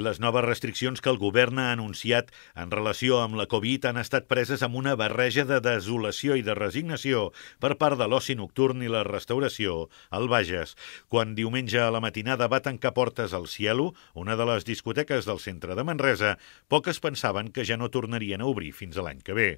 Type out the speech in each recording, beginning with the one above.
Les noves restriccions que el govern ha anunciat en relació amb la Covid han estat preses amb una barreja de desolació i de resignació per part de l'oci nocturn i la restauració al Bages. Quan diumenge a la matinada va tancar portes al Cielo, una de les discoteques del centre de Manresa, poques pensaven que ja no tornarien a obrir fins a l'any que ve.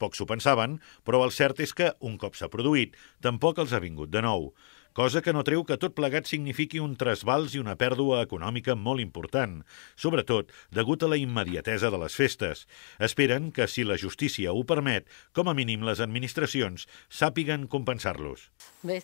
Pocs s'ho pensaven, però el cert és que, un cop s'ha produït, tampoc els ha vingut de nou cosa que no treu que tot plegat signifiqui un trasbals i una pèrdua econòmica molt important, sobretot degut a la immediatesa de les festes. Esperen que, si la justícia ho permet, com a mínim les administracions sàpiguen compensar-los. Bé,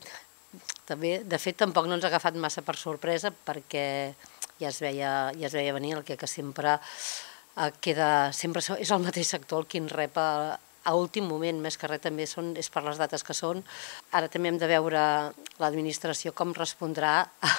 també, de fet, tampoc no ens ha agafat massa per sorpresa perquè ja es veia, ja es veia venir el que, que sempre eh, queda, sempre és el mateix sector el qui en rep a últim moment, més que res també són, és per les dates que són. Ara també hem de veure l'administració com respondrà a,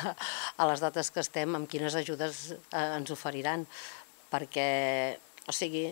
a les dates que estem, amb quines ajudes eh, ens oferiran, perquè, o sigui,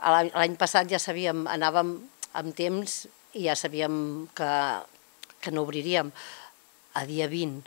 l'any passat ja sabíem, anàvem amb temps i ja sabíem que, que no obriríem. A dia 20,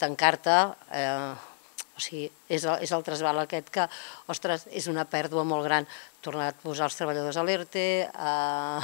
tancar-te, eh, o sigui, és el, és el trasbal aquest que, ostres, és una pèrdua molt gran. Tornar a posar els treballadors a l'ERTE, a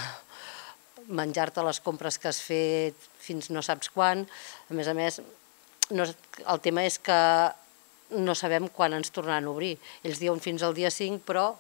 menjar-te les compres que has fet fins no saps quan. A més a més, no, el tema és que no sabem quan ens tornaran a obrir. Ells diuen fins al dia 5, però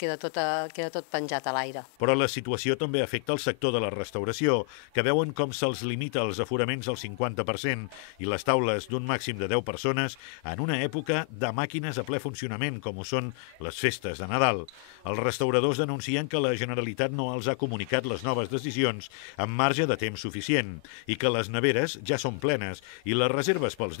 queda tot, a, queda tot penjat a l'aire. Però la situació també afecta el sector de la restauració, que veuen com se'ls limita els aforaments al 50% i les taules d'un màxim de 10 persones en una època de màquines a ple funcionament, com ho són les festes de Nadal. Els restauradors denuncien que la Generalitat no els ha comunicat les noves decisions amb marge de temps suficient i que les neveres ja són plenes i les reserves pels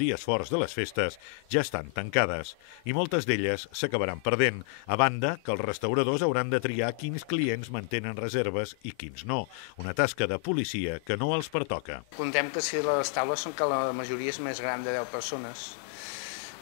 dies forts de les festes ja estan tancades. I moltes d'elles s'acabaran perdent, a banda que els restauradors restauradors hauran de triar quins clients mantenen reserves i quins no, una tasca de policia que no els pertoca. Contem que si les taules són que la majoria és més gran de 10 persones,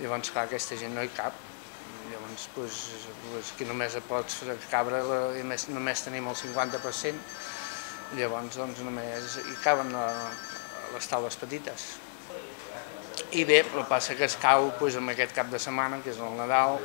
llavors clar, aquesta gent no hi cap, llavors pues, pues, que només pots cabre, i més, només tenim el 50%, llavors doncs només hi caben a, a les taules petites. I bé, el que passa que es cau pues, en aquest cap de setmana, que és el Nadal,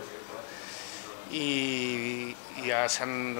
i ja s'han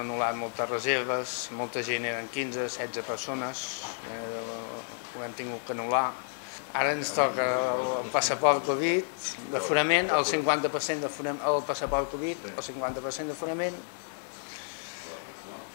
anul·lat moltes reserves, molta gent eren 15, 16 persones, eh, ho hem tingut que anul·lar. Ara ens toca el passaport Covid d'aforament, el 50% d'aforament, el passaport Covid, el 50% d'aforament,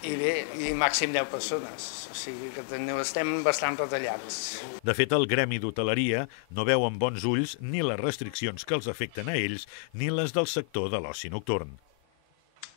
i bé, i màxim 10 persones, o sigui que estem bastant retallats. De fet, el gremi d'hoteleria no veu amb bons ulls ni les restriccions que els afecten a ells ni les del sector de l'oci nocturn.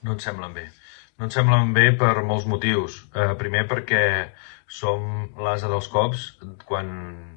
No ens semblen bé. No ens semblen bé per molts motius. Eh, primer perquè som l'asa dels cops quan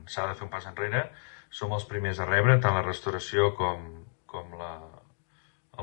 s'ha de fer un pas enrere, som els primers a rebre, tant la restauració com, com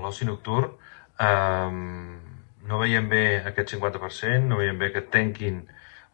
l'oci nocturn. Eh, no veiem bé aquest 50%, no veiem bé que tanquin,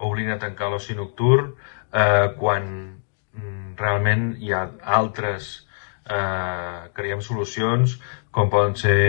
obliguin a tancar l'oci nocturn, eh, quan mm, realment hi ha altres, eh, creiem, solucions, com poden ser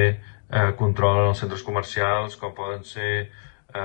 eh, control en els centres comercials, com poden ser eh,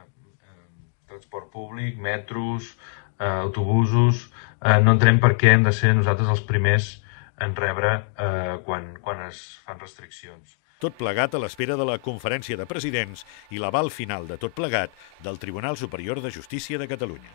eh, transport públic, metros, eh, autobusos... Eh, no entrem per què hem de ser nosaltres els primers en rebre eh, quan, quan es fan restriccions. Tot plegat a l'espera de la conferència de presidents i l'aval final de tot plegat del Tribunal Superior de Justícia de Catalunya.